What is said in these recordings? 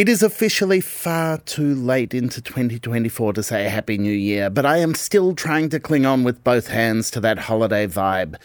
It is officially far too late into 2024 to say Happy New Year, but I am still trying to cling on with both hands to that holiday vibe.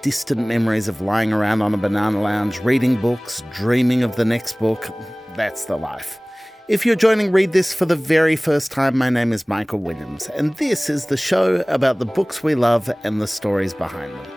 Distant memories of lying around on a banana lounge, reading books, dreaming of the next book. That's the life. If you're joining Read This for the very first time, my name is Michael Williams, and this is the show about the books we love and the stories behind them.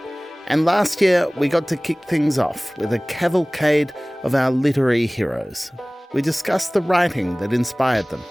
And last year, we got to kick things off with a cavalcade of our literary heroes. We discussed the writing that inspired them.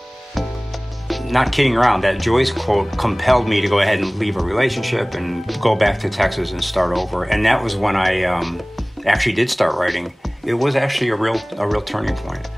Not kidding around, that Joyce quote compelled me to go ahead and leave a relationship and go back to Texas and start over. And that was when I um, actually did start writing. It was actually a real, a real turning point. point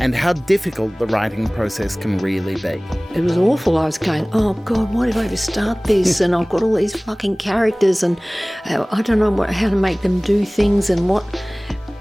and how difficult the writing process can really be. It was awful. I was going, oh God, why did I ever start this? and I've got all these fucking characters, and uh, I don't know what, how to make them do things, and what.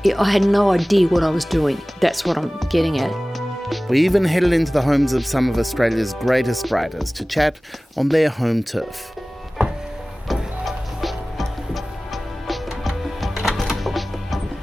I had no idea what I was doing. That's what I'm getting at. We even headed into the homes of some of Australia's greatest writers to chat on their home turf.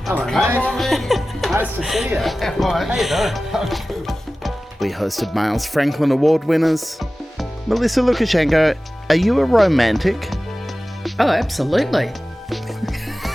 Hello, mate. Nice to see you. How you doing? We hosted Miles Franklin Award winners. Melissa Lucashenko, are you a romantic? Oh, absolutely.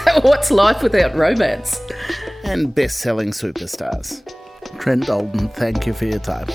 What's life without romance? And best selling superstars. Trent Dalton, thank you for your time.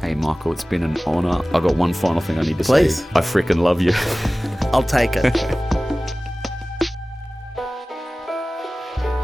Hey, Michael, it's been an honour. I've got one final thing I need to Please. say. I freaking love you. I'll take it.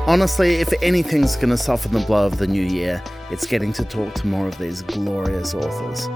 Honestly, if anything's going to soften the blow of the new year, it's getting to talk to more of these glorious authors.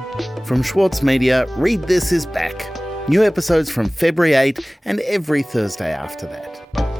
From Schwartz Media, Read This is back. New episodes from February 8 and every Thursday after that.